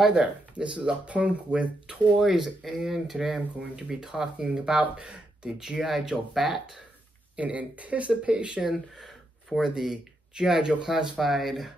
Hi there, this is a punk with toys and today I'm going to be talking about the G.I. Joe Bat in anticipation for the G.I. Joe Classified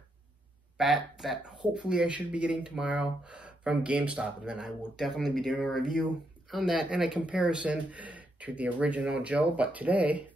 Bat that hopefully I should be getting tomorrow from GameStop and then I will definitely be doing a review on that and a comparison to the original Joe but today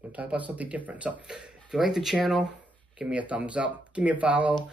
to talk about something different. So if you like the channel, give me a thumbs up, give me a follow,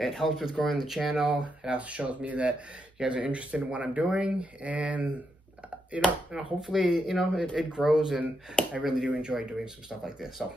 it helps with growing the channel. It also shows me that you guys are interested in what I'm doing. And, uh, you know, you know hopefully, you know, it, it grows. And I really do enjoy doing some stuff like this. So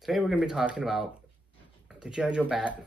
today we're going to be talking about the G.I. Joe bat.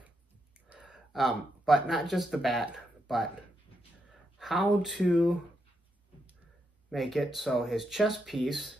Um, but not just the bat, but how to make it so his chest piece,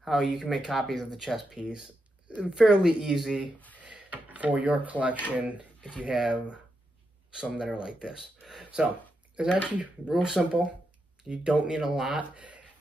how you can make copies of the chest piece, fairly easy for your collection if you have some that are like this. So it's actually real simple. You don't need a lot.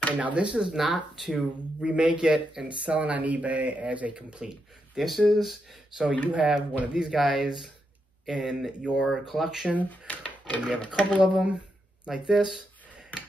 And now this is not to remake it and sell it on eBay as a complete. This is so you have one of these guys in your collection and you have a couple of them like this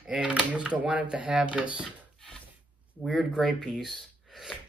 and you just don't want it to have this weird gray piece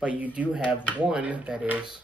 but you do have one that is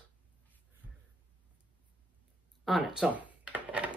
on it. So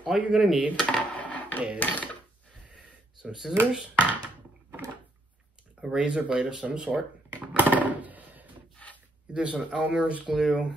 all you're gonna need is some scissors, a razor blade of some sort, either some Elmer's glue,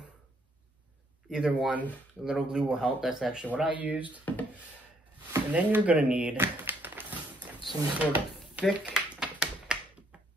either one, a little glue will help. That's actually what I used. And then you're gonna need some sort of thick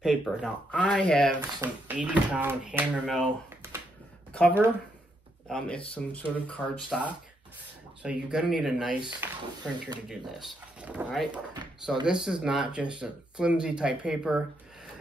paper. Now I have some 80 pound Hammermill cover. Um, it's some sort of cardstock. So you're gonna need a nice printer to do this, all right? So this is not just a flimsy type paper.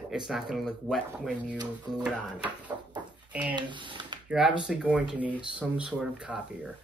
It's not gonna look wet when you glue it on. And you're obviously going to need some sort of copier.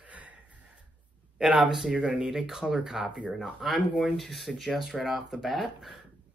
And obviously you're gonna need a color copier. Now I'm going to suggest right off the bat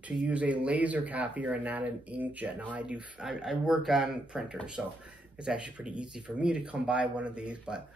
to use a laser copier and not an inkjet. Now I do, I, I work on printers, so it's actually pretty easy for me to come by one of these, but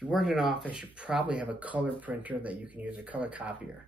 if you work in an office, you probably have a color printer that you can use, a color copier.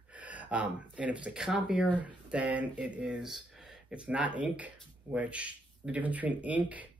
Um, and if it's a copier, then it is, it's not ink, which the difference between ink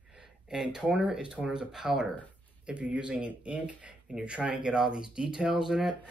and toner is toner is a powder. If you're using an ink and you're trying to get all these details in it,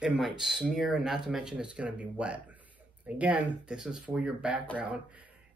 it might smear, and not to mention it's gonna be wet. Again, this is for your background,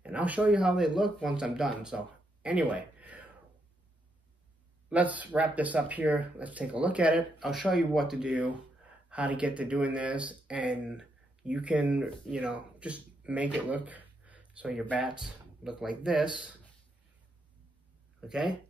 and I'll show you how they look once I'm done. So anyway, let's wrap this up here. Let's take a look at it. I'll show you what to do, how to get to doing this, and you can, you know, just make it look so your bats look like this, okay?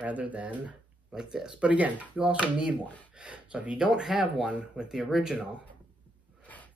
Rather than like this. But again, you also need one. So if you don't have one with the original,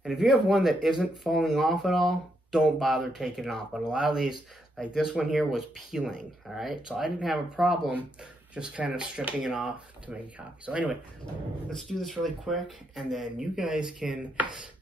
and if you have one that isn't falling off at all, don't bother taking it off. But a lot of these, like this one here was peeling, all right? So I didn't have a problem just kind of stripping it off to make a copy. So anyway, let's do this really quick and then you guys can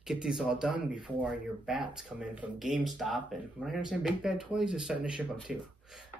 get these all done before your bats come in from GameStop. And from what I understand, Big Bad Toys is starting to ship up too.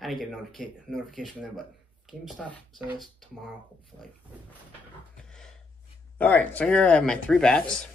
I didn't get a notica notification from them, but GameStop says tomorrow, hopefully. All right, so here I have my three bats.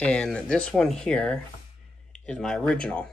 And this one here is my original.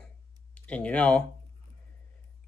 And you know,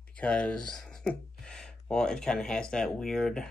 because well, it kind of has that weird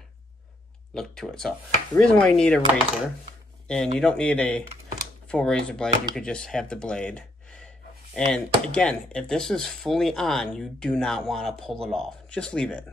look to it. So the reason why you need a razor, and you don't need a full razor blade, you could just have the blade. And again, if this is fully on, you do not want to pull it off. Just leave it,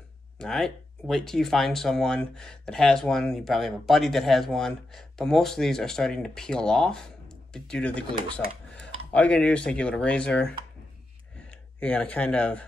all right? Wait till you find someone that has one. You probably have a buddy that has one. But most of these are starting to peel off due to the glue. So all you're going to do is take your little razor. You're going to kind of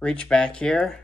reach back here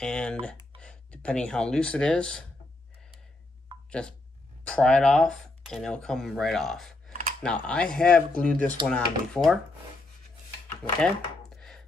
and depending how loose it is, just pry it off and it'll come right off. Now I have glued this one on before, okay?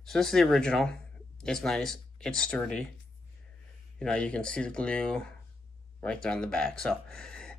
So this is the original. It's nice, it's sturdy. You know, you can see the glue right there on the back. So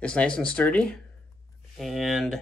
it's nice and sturdy. And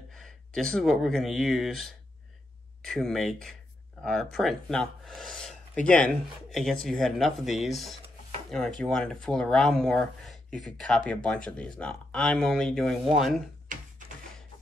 this is what we're gonna use to make our print. Now, again, I guess if you had enough of these, or if you wanted to fool around more, you could copy a bunch of these. Now, I'm only doing one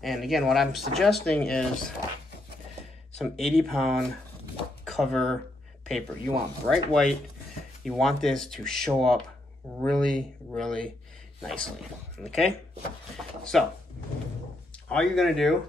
And again, what I'm suggesting is some 80 pound cover paper. You want bright white. You want this to show up really, really nicely. Okay? So, all you're going to do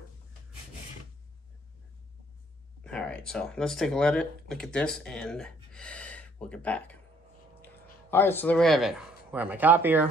all right, so let's take a look at, look at this and we'll get back. All right, so there we have it. We're at my copier.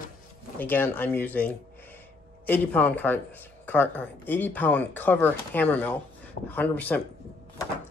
Again, I'm using 80 pound cart, cart or 80 pound cover Hammermill, 100%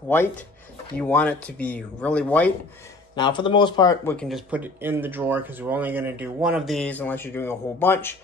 white. You want it to be really white. Now, for the most part, we can just put it in the drawer because we're only going to do one of these unless you're doing a whole bunch.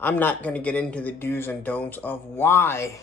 I'm not going to get into the do's and don'ts of why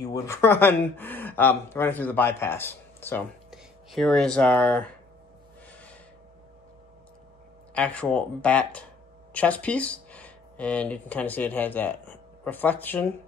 you would run um, run it through the bypass. So here is our actual bat chest piece, and you can kind of see it has that reflection.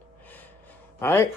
All right.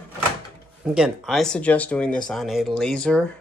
Again, I suggest doing this on a laser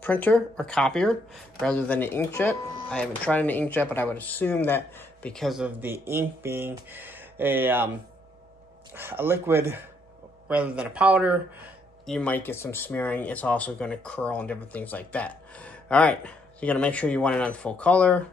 printer or copier rather than an inkjet. I haven't tried an inkjet, but I would assume that because of the ink being a, um, a liquid rather than a powder, you might get some smearing. It's also going to curl and different things like that. All right, so you got to make sure you want it on full color.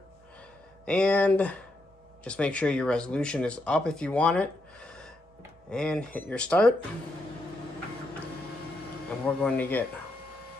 And just make sure your resolution is up if you want it. And hit your start. And we're going to get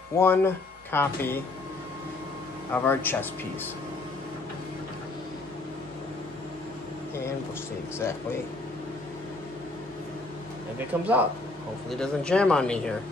one copy of our chest piece. And we'll see exactly if it comes out. Hopefully it doesn't jam on me here.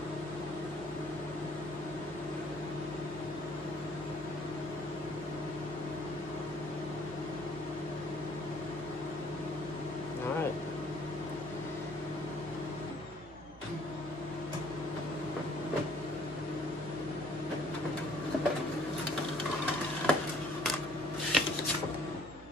Alright.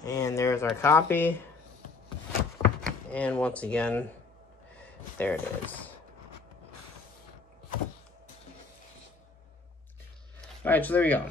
And there's our copy. And once again, there it is. All right, so there we go.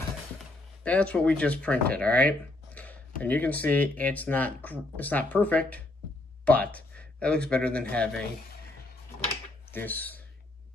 That's what we just printed, all right? And you can see it's not it's not perfect, but that looks better than having this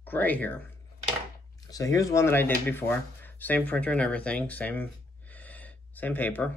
gray here. So here's one that I did before. Same printer and everything, same same paper.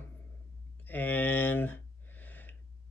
And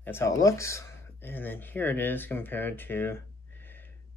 that's how it looks. And then here it is compared to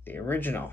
the original.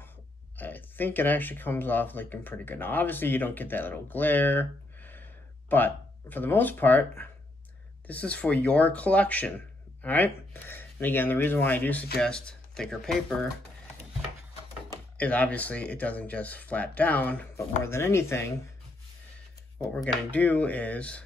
I think it actually comes off looking pretty good. Now, obviously, you don't get that little glare, but for the most part, this is for your collection, all right? And again, the reason why I do suggest thicker paper is obviously it doesn't just flat down, but more than anything, what we're gonna do is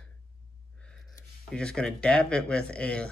you're just gonna dab it with a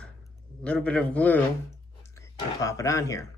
little bit of glue and pop it on here.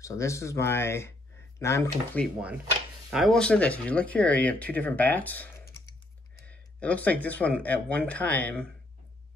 So this is my non-complete one. Now I will say this, if you look here, you have two different bats. It looks like this one at one time,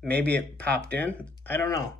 maybe it popped in. I don't know.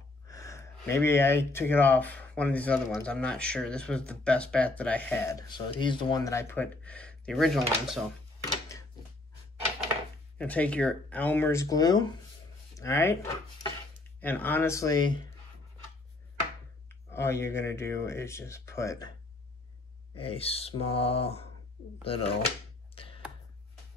Maybe I took it off one of these other ones. I'm not sure. This was the best bat that I had. So he's the one that I put the original on. So you take your Elmer's glue, all right? And honestly, all you're gonna do is just put a small little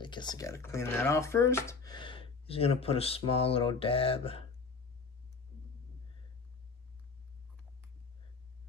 I guess I gotta clean that off first. He's gonna put a small little dab.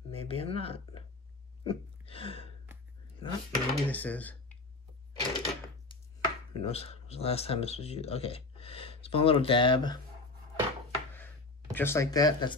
Maybe I'm not. know, maybe this is. Who knows? was the last time this was used? Okay. Small little dab. Just like that. That's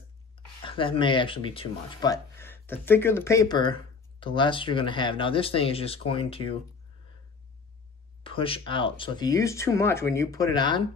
that may actually be too much, but the thicker the paper, the less you're gonna have. Now this thing is just going to push out. So if you use too much when you put it on,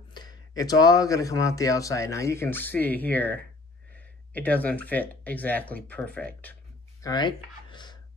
it's all gonna come out the outside. Now you can see here, it doesn't fit exactly perfect, all right?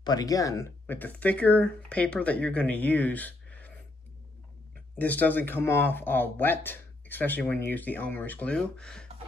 But again, with the thicker paper that you're gonna use, this doesn't come off all wet, especially when you use the Elmer's glue.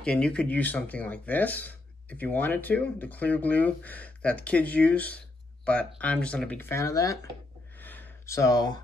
Again, you could use something like this if you wanted to, the clear glue that the kids use, but I'm just not a big fan of that. So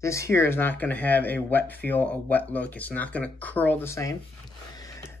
this here is not gonna have a wet feel, a wet look. It's not gonna curl the same.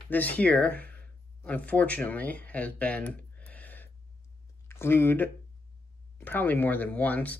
This here, unfortunately, has been glued probably more than once.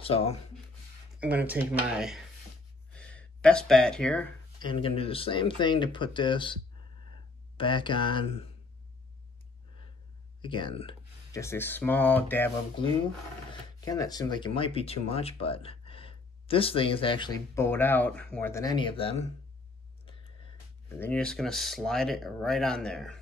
So I'm gonna take my best bat here and I'm gonna do the same thing to put this back on again. Just a small dab of glue. Again, that seems like it might be too much, but this thing is actually bowed out more than any of them. And then you're just gonna slide it right on there.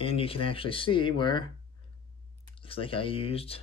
And you can actually see where looks like I used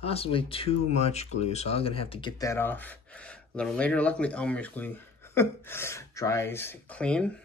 possibly too much glue. So I'm gonna have to get that off a little later. Luckily Elmer's glue dries clean.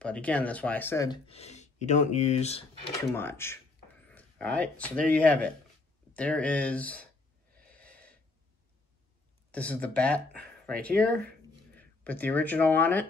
But again, that's why I said you don't use too much. All right, so there you have it. There is, this is the bat right here with the original on it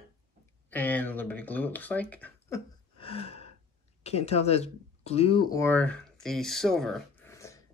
and a little bit of glue it looks like. Can't tell if that's blue or the silver.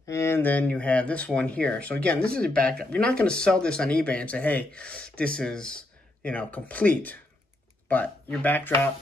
And then you have this one here. So again, this is a backdrop. You're not going to sell this on eBay and say, hey, this is, you know, complete. But your backdrop,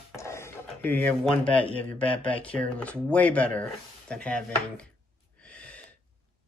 here you have one bat, you have your bat back here. It looks way better than having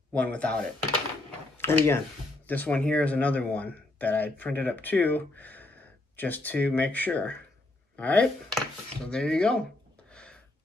one without it. And again, this one here is another one that I printed up too, just to make sure. All right, so there you go.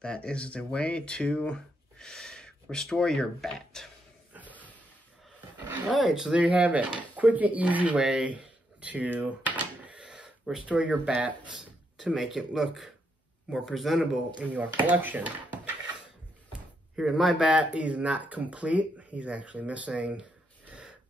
That is the way to restore your bat. All right, so there you have it. Quick and easy way to restore your bats to make it look more presentable in your collection. Here in my bat, he's not complete. He's actually missing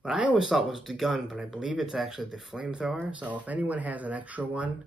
what I always thought was the gun, but I believe it's actually the flamethrower. So if anyone has an extra one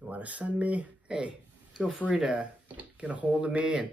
you want to send me, hey, feel free to get a hold of me. And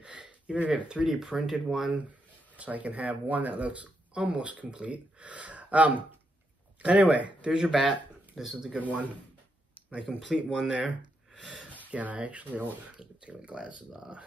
even if you have a 3D printed one, so I can have one that looks almost complete. Um, anyway, there's your bat. This is the good one. My complete one there. Again, I actually don't take my glasses off.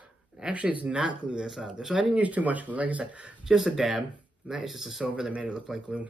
Actually, it's not glue that's out there. So I didn't use too much glue. Like I said, just a dab. That is just a silver that made it look like glue.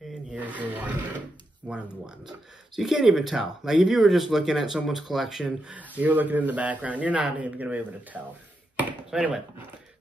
And here's your one, one of the ones. So you can't even tell. Like if you were just looking at someone's collection, you're looking in the background, you're not even gonna be able to tell. So anyway,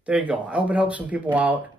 there you go. I hope it helps some people out.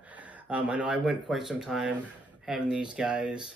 Um, I know I went quite some time having these guys.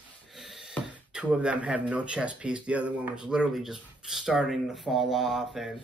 Two of them have no chest piece. The other one was literally just starting to fall off. And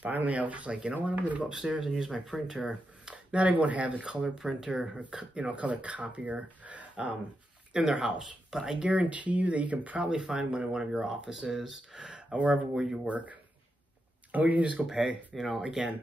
finally I was like, you know what? I'm going to go upstairs and use my printer. Not everyone has a color printer or, you know, color copier um, in their house. But I guarantee you that you can probably find one in one of your offices or uh, wherever where you work. Or you can just go pay, you know, again,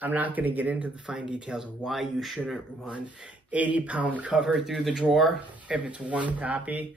I'm not going to get into the fine details of why you shouldn't run 80 pound cover through the drawer if it's one copy.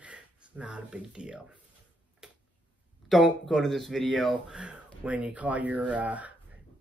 Not a big deal. Don't go to this video when you call your uh,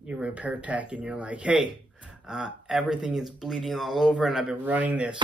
your repair tech and you're like, hey, uh, everything is bleeding all over and I've been running this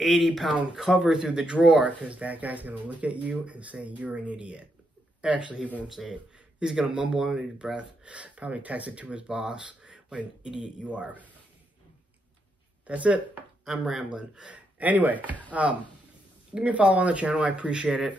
80 pound cover through the drawer because that guy's going to look at you and say you're an idiot. Actually, he won't say it. He's going to mumble under his breath, probably text it to his boss, what an idiot you are. That's it. I'm rambling. Anyway, um, give me a follow on the channel. I appreciate it.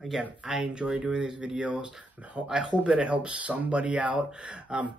Again, I enjoy doing these videos. I hope that it helps somebody out. Um,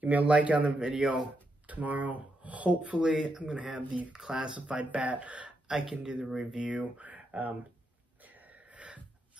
give me a like on the video tomorrow. Hopefully, I'm going to have the classified bat. I can do the review. Um,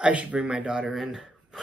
I should bring my daughter in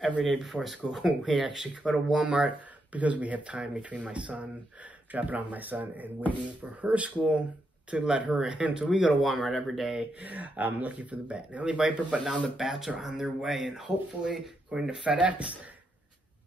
every day before school. we actually go to Walmart because we have time between my son, dropping off my son, and waiting for her school to let her in. So we go to Walmart every day um, looking for the bat Nelly Viper, but now the bats are on their way, and hopefully, according to FedEx,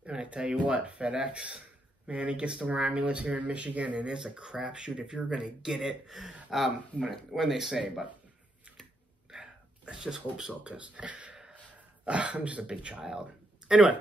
and I tell you what, FedEx, man, it gets the ambulance here in Michigan, and it's a crapshoot if you're going to get it um, when, when they say, but let's just hope so, because uh, I'm just a big child. Anyway,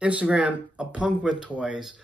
Instagram, a punk with toys.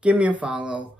Give me a follow.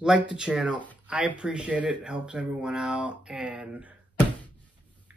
Like the channel. I appreciate it. It helps everyone out. And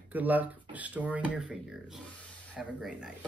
good luck restoring your figures. Have a great night.